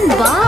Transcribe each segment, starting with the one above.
one bar.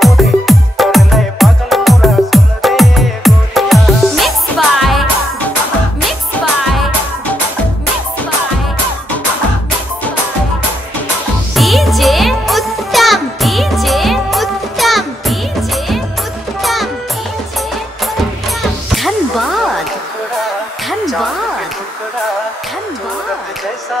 जैसा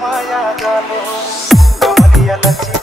माया जानो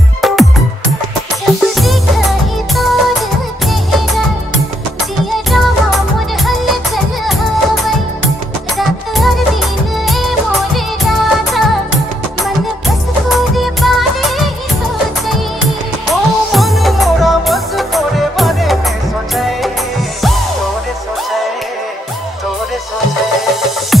Yes.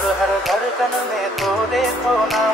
और हर धड़कन में तो देखो ना।